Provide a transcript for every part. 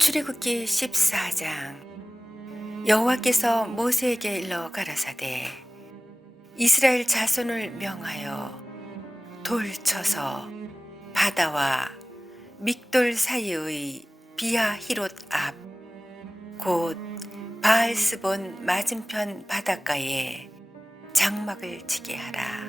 출애굽기 14장 여호와께서 모세에게 일러 가라사대 이스라엘 자손을 명하여 돌 쳐서 바다와 믹돌 사이의 비아 히롯 앞 곧 바알스본 맞은편 바닷가에 장막을 치게 하라.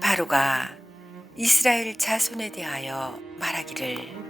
바로가 이스라엘 자손에 대하여 말하기를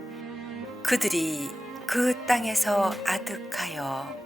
그들이 그 땅에서 아득하여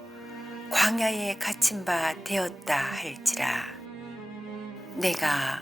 광야에 갇힌 바 되었다 할지라. 내가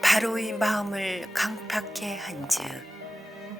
바로의 마음을 강팍해 한즉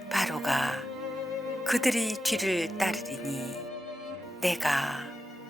바로가 그들의 뒤를 따르리니 내가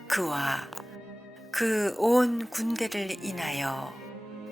그와 그 온 군대를 인하여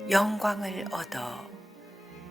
영광을 얻어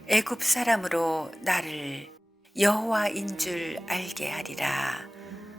애굽 사람으로 나를 여호와인 줄 알게 하리라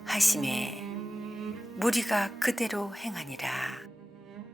하심에 무리가 그대로 행하니라.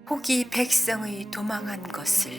혹이 백성의 도망한 것을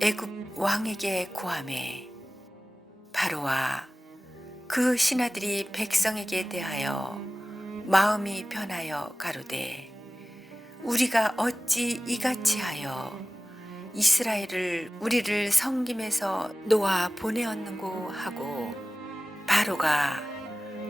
애굽 왕에게 고함해 바로와 그 신하들이 백성에게 대하여 마음이 변하여 가로되 우리가 어찌 이같이 하여 이스라엘을 우리를 성김에서 놓아 보내었는고 하고 바로가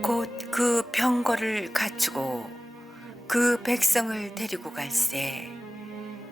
곧 그 병거를 갖추고 그 백성을 데리고 갈새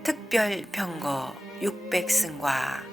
특별 병거 600승과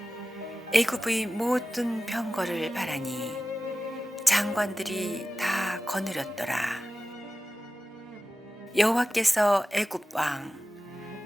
애굽의 모든 병거를 바라니 장관들이 다 거느렸더라. 여호와께서 애굽 왕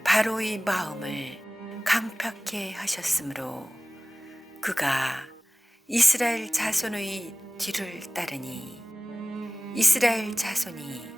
바로의 마음을 강팍해 하셨으므로 그가 이스라엘 자손의 뒤를 따르니 이스라엘 자손이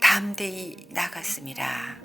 담대히 나갔습니다.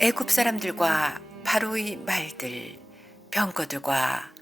애굽 사람들과 바로의 말들, 병거들과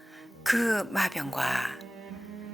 그 마병과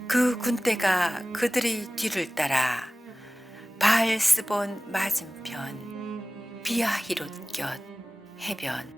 그 군대가 그들의 뒤를 따라 바알스본 맞은편 비아히롯 곁 해변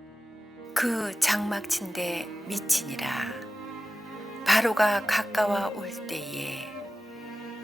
그 장막친데 미치니라 바로가 가까워 올 때에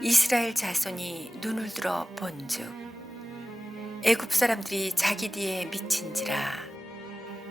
이스라엘 자손이 눈을 들어 본즉 애굽 사람들이 자기 뒤에 미친지라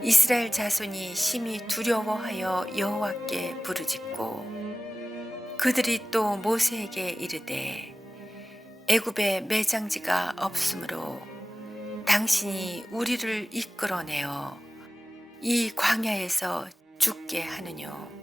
이스라엘 자손이 심히 두려워하여 여호와께 부르짖고 그들이 또 모세에게 이르되 애굽에 매장지가 없으므로 당신이 우리를 이끌어내어 이 광야에서 죽게 하느뇨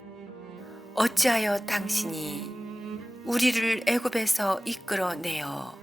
어찌하여 당신이 우리를 애굽에서 이끌어내어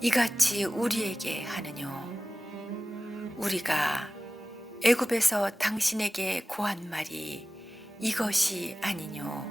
이같이 우리에게 하느뇨? 우리가 애굽에서 당신에게 고한 말이 이것이 아니뇨?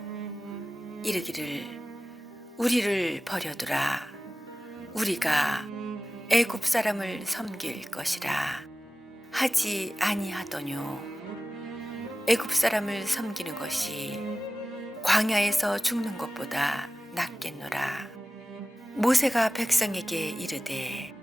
이르기를 우리를 버려두라. 우리가 애굽 사람을 섬길 것이라. 하지 아니하더뇨? 애굽 사람을 섬기는 것이 광야에서 죽는 것보다 낫겠노라. 모세가 백성에게 이르되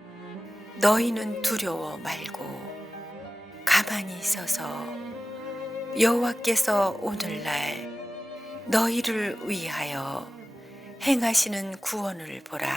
너희는 두려워 말고 가만히 서서 여호와께서 오늘날 너희를 위하여 행하시는 구원을 보라.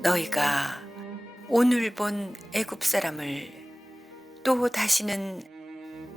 너희가 오늘 본 애굽 사람을 또 다시는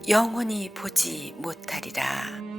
영원히 보지 못하리라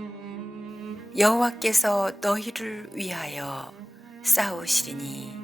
여호와께서 너희를 위하여 싸우시리니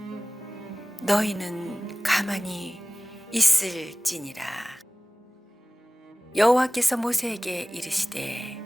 너희는 가만히 있을지니라. 여호와께서 모세에게 이르시되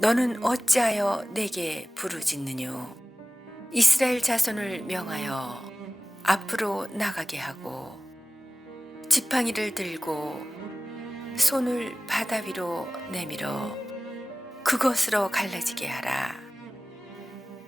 너는 어찌하여 내게 부르짖느뇨? 이스라엘 자손을 명하여 앞으로 나가게 하고 지팡이를 들고 손을 바다 위로 내밀어 그것으로 갈라지게 하라.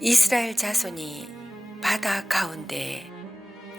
이스라엘 자손이 바다 가운데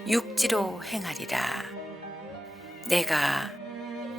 육지로 행하리라. 내가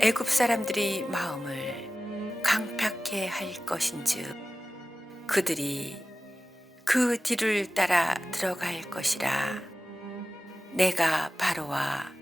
애굽 사람들의 마음을 강팍해 할 것인즉 그들이 그 뒤를 따라 들어갈 것이라. 내가 바로와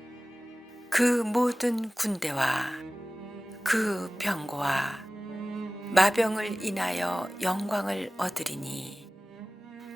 그 모든 군대와 그 병거와 마병을 인하여 영광을 얻으리니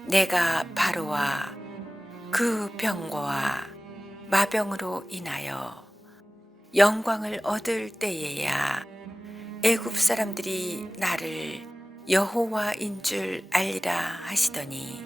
내가 바로와 그 병거와 마병으로 인하여 영광을 얻을 때에야 애굽 사람들이 나를 여호와인 줄 알리라 하시더니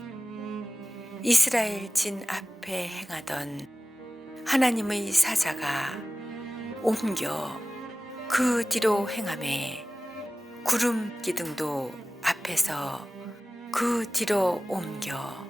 이스라엘 진 앞에 행하던 하나님의 사자가 옮겨 그 뒤로 행함에 구름 기둥도 앞에서 그 뒤로 옮겨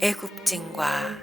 애굽 진과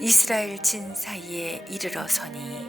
이스라엘 진 사이에 이르러 서니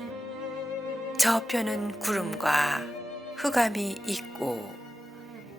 저편은 구름과 흑암이 있고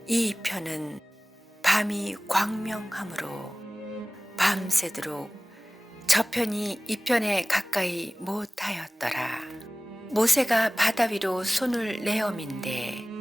이 편은 밤이 광명하므로 밤새도록 저편이 이 편에 가까이 못하였더라. 모세가 바다 위로 손을 내엄인데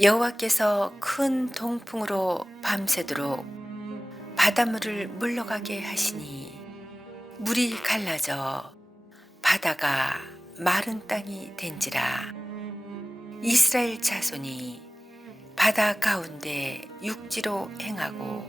여호와께서 큰 동풍으로 밤새도록 바닷물을 물러가게 하시니 물이 갈라져 바다가 마른 땅이 된지라. 이스라엘 자손이 바다 가운데 육지로 행하고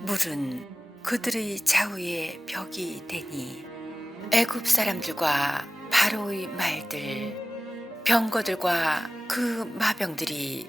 물은 그들의 좌우에 벽이 되니 애굽 사람들과 바로의 말들 병거들과 그 마병들이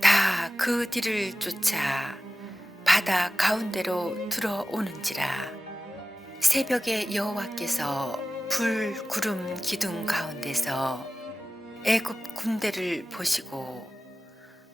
다 그 뒤를 쫓아 바다 가운데로 들어오는지라 새벽에 여호와께서 불 구름 기둥 가운데서 애굽 군대를 보시고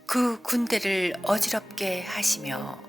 그 군대를 어지럽게 하시며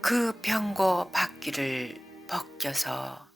그 병거 바퀴를 벗겨서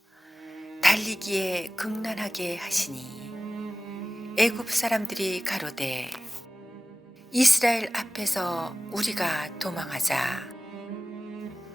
달리기에 극난하게 하시니 애굽 사람들이 가로되 이스라엘 앞에서 우리가 도망하자.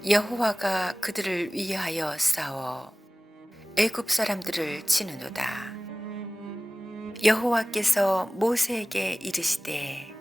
여호와가 그들을 위하여 싸워 애굽 사람들을 치는도다. 여호와께서 모세에게 이르시되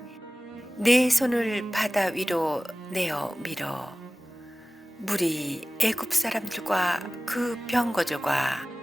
내 손을 바다 위로 내어 밀어. 물이 애굽 사람들과 그 병거들과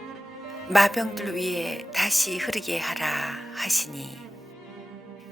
마병들 위에 다시 흐르게 하라 하시니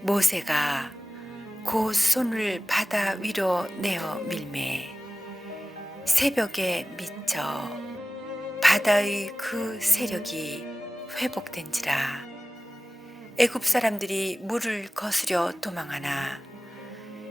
모세가 곧 손을 바다 위로 내어 밀매 새벽에 미쳐 바다의 그 세력이 회복된지라. 애굽 사람들이 물을 거스려 도망하나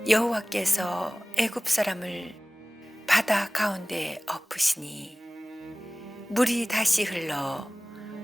여호와께서 애굽 사람을 바다 가운데 엎으시니 물이 다시 흘러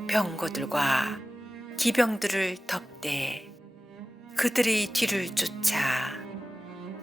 병거들과 기병들을 덮되 그들의 뒤를 쫓아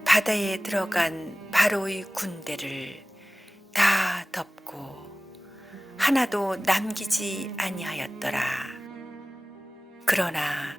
바다에 들어간 바로의 군대를 다 덮고 하나도 남기지 아니하였더라. 그러나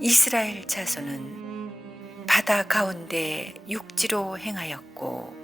이스라엘 자손은 바다 가운데 육지로 행하였고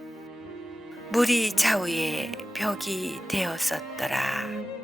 물이 좌우에 벽이 되었었더라.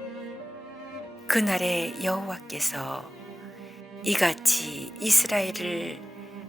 그날에 여호와께서 이같이 이스라엘을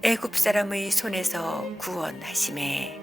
애굽 사람의 손에서 구원하심에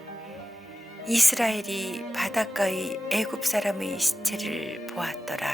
이스라엘이 바닷가의 애굽 사람의 시체를 보았더라.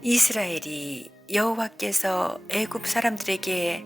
이스라엘이 여호와께서 애굽 사람들에게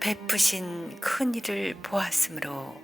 베푸신 큰 일을 보았으므로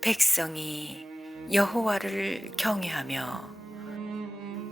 백성이 여호와를 경외하며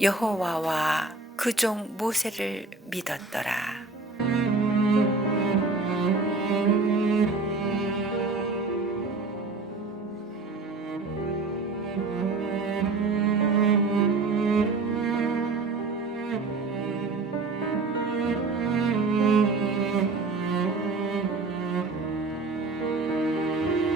여호와와 그 종 모세를 믿었더라.